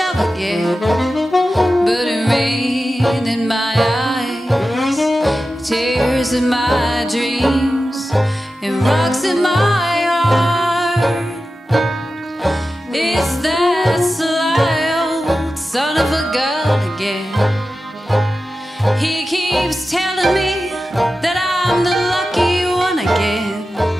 again. But it rained in my eyes, tears in my dreams, and rocks in my heart. It's that sly old son of a gun again. He keeps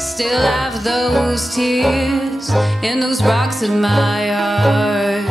still have those tears, and those rocks in my heart.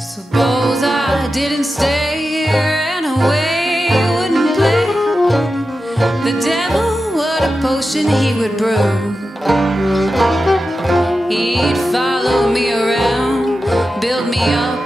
Suppose I didn't stay here and away wouldn't play. The devil, what a potion he would brew. He'd follow me around, build me up,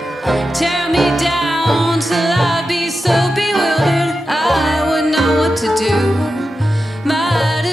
tear me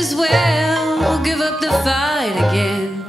as well give up the fight again.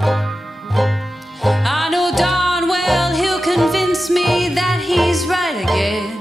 I know darn well he'll convince me that he's right again.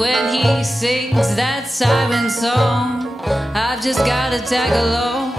When he sings that siren song, I've just gotta tag along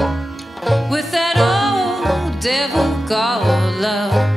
with that old devil called love.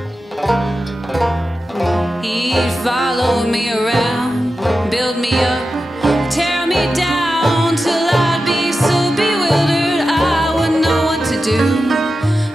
Do.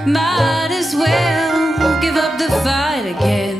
Might as well give up the fight again.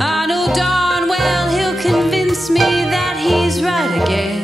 I know darn well he'll convince me that he's right again.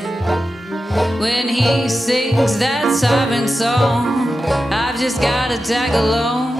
When he sings that siren song, I've just gotta tag along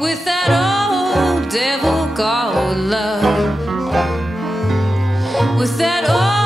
with that old devil called love. With that old